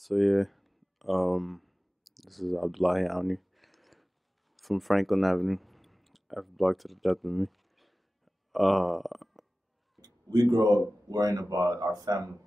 So yeah, um, this is Abdulahi Awuni from Franklin Avenue. F block to the death of me. Uh, we grow up worrying about our family.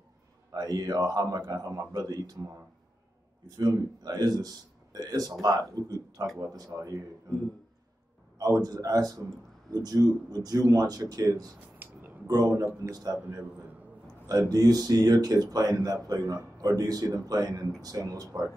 Like, yeah, oh, how am I gonna help my brother eat tomorrow? You feel me? Like, it's just, it's a lot. We could talk about this all year. Mm-hmm. I would just ask him, would you would you want your kids growing up in this type of neighborhood? Uh, do you see your kids playing in that playground, or do you see them playing in St. Louis Park?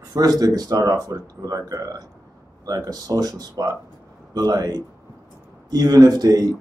First, they can start off with, with like a like a social spot, but like even if they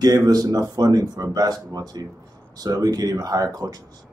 gave us enough funding for a basketball team, so that we could even hire coaches,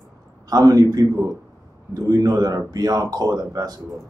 how many people do we know that are beyond code at basketball?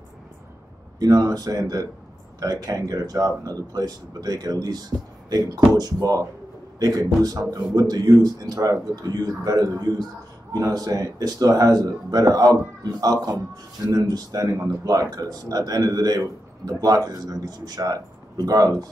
You know what I'm saying? That that can't get a job in other places, but they can at least they can coach ball they could do something with the youth, interact with the youth, better the youth. You know what I'm saying? It still has a better out, outcome than them just standing on the block. Because at the end of the day, the block is just gonna get you shot, regardless.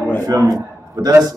You feel me? But that's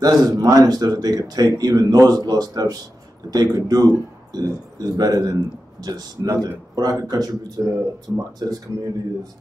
that's just minor steps that they could take. Even those little steps that they could do is, is better than just nothing. What I could contribute to to, my, to this community is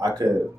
I could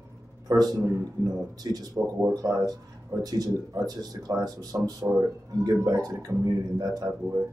personally, you know, teach a spoken word class or teach an artistic class of some sort and give back to the community in that type of way.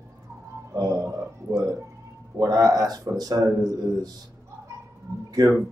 Uh, what what I ask for the senators is give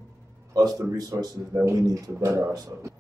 us the resources that we need to better ourselves.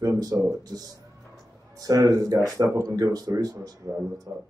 Feel me? So just senators got to step up and give us the resources. I love talk.